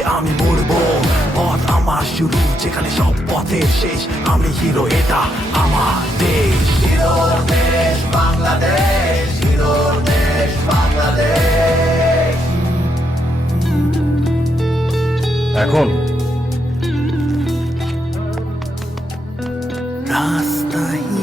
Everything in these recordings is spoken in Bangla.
যে আমি বলব পথ আমার শুরু যেখানে সব পথের শেষ। আমি হিরো এটা আমার দেশ। হিরো দেশ বাংলাদেশ। হিরো দেশ বাংলাদেশ। এখন? রাস্তায়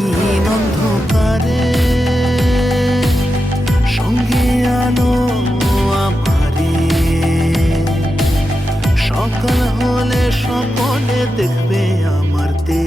সকলে দেখবে আমার তে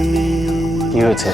কি হয়েছে?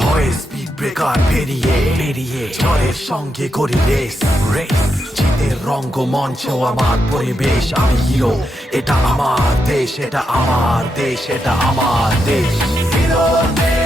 ভয়েস স্পিড ব্রেকার পেরিয়ে পেরিয়ে ঝড়ের সঙ্গে করি রেস রেস। জিতের রঙ্গ মঞ্চ আমার পরিবেশ আমি হিরো। এটা আমার দেশ এটা আমার দেশ এটা আমার দেশ। হিরো দেশ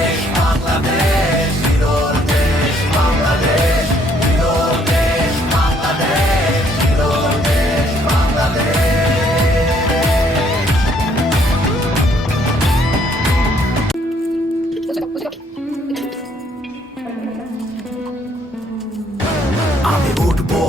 আমি উঠবো,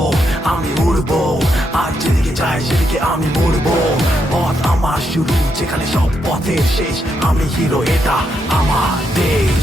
আমি উড়বো। আর যেদিকে যাই, সেদিকে আমি মরবো পথ আমার শুরু, যেখানে সব পথের শেষ। আমি হিরো, এটা আমার দেশ।